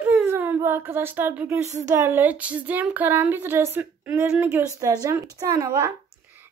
Hepinize merhaba arkadaşlar. Bugün sizlerle çizdiğim karambit resimlerini göstereceğim. İki tane var.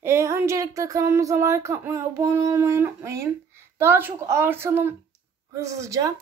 Ee, öncelikle kanalımıza like atmayı, abone olmayı unutmayın. Daha çok artalım hızlıca.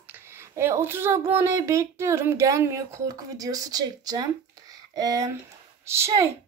Ee, 30 aboneyi bekliyorum. Gelmiyor. Korku videosu çekeceğim. Ee, şey,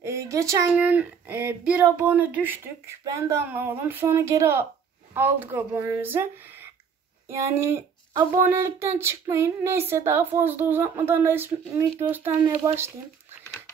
e, geçen gün e, bir abone düştük. Ben de anlamadım. Sonra geri aldık abonemizi. Yani abonelikten çıkmayın. Neyse daha fazla uzatmadan resmimi göstermeye başlayayım.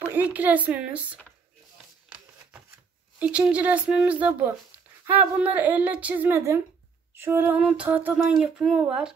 Bu ilk resmimiz. İkinci resmimiz de bu. Ha bunları elle çizmedim. Şöyle onun tahtadan yapımı var.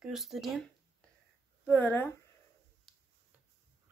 Göstereyim. Böyle.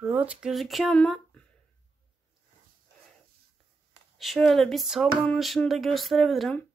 Rahat gözüküyor ama şöyle bir sallanışını da gösterebilirim.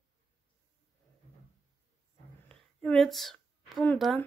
Evet. Bundan.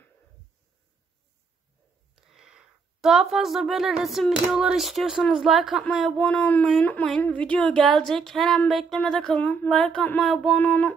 Daha fazla böyle resim videoları istiyorsanız like atmayı, abone olmayı unutmayın. Video gelecek. Her an beklemede kalın. Like atmayı, abone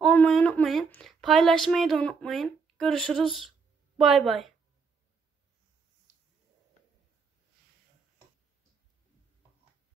olmayı unutmayın. Paylaşmayı da unutmayın. Görüşürüz. Bay bay.